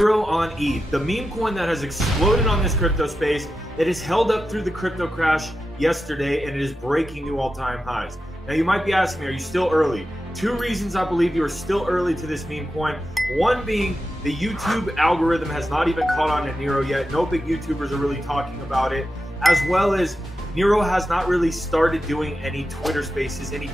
Neiro on ETH, the meme coin that has exploded on this crypto space. It is held up through the crypto crash yesterday and it is breaking new all time highs. Now, you might be asking me, are you still early? Two reasons I believe you are still early to this meme coin. One being the YouTube algorithm has not even caught on to Neiro yet. No big YouTubers are really talking about it, as well as Neiro has not really started doing any Twitter spaces, any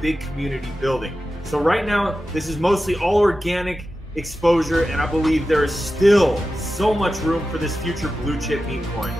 big community building. So right now, this is mostly all organic exposure, and I believe there is still so much room for this future blue chip meme coin.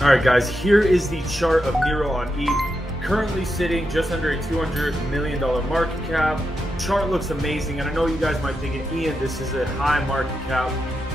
All right, guys, here is the chart of Neiro on ETH. Currently sitting just under a $200 million market cap. Chart looks amazing, and I know you guys might think, Ian, this is a high market cap.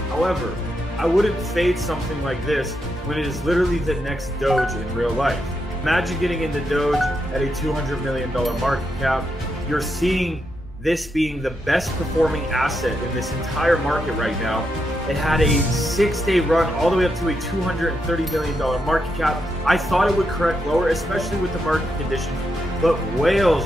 However, I wouldn't fade something like this when it is literally the next Doge in real life. Imagine getting into Doge at a $200 million market cap. You're seeing this being the best performing asset in this entire market right now. It had a six day run all the way up to a $230 million market cap. I thought it would correct lower, especially with the market conditions, but whales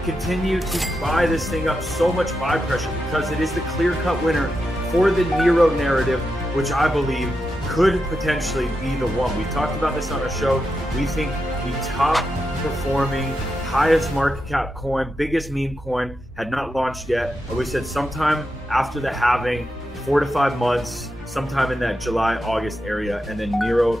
continue to buy this thing up so much buy pressure because it is the clear cut winner for the Neiro narrative, which I believe could potentially be the one. We talked about this on our show. We think the top performing highest market cap coin, biggest meme coin, had not launched yet. We said sometime after the halving, four to five months, sometime in that July, August area, and then Neiro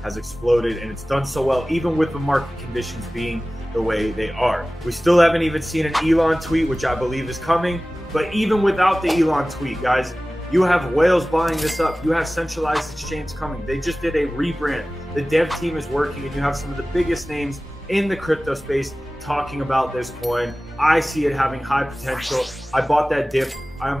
has exploded and it's done so well, even with the market conditions being the way they are. We still haven't even seen an Elon tweet, which I believe is coming. But even without the Elon tweet, guys, you have whales buying this up. You have centralized exchange coming. They just did a rebrand. The dev team is working, and you have some of the biggest names in the crypto space talking about this coin. I see it having high potential. I bought that dip. I'm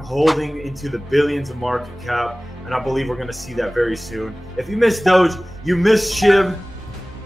holding into the billions of market cap, and I believe we're going to see that very soon. If you missed Doge, you missed Shib.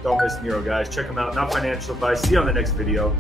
Don't miss Neiro, guys. Check them out. Not financial advice. See you on the next video.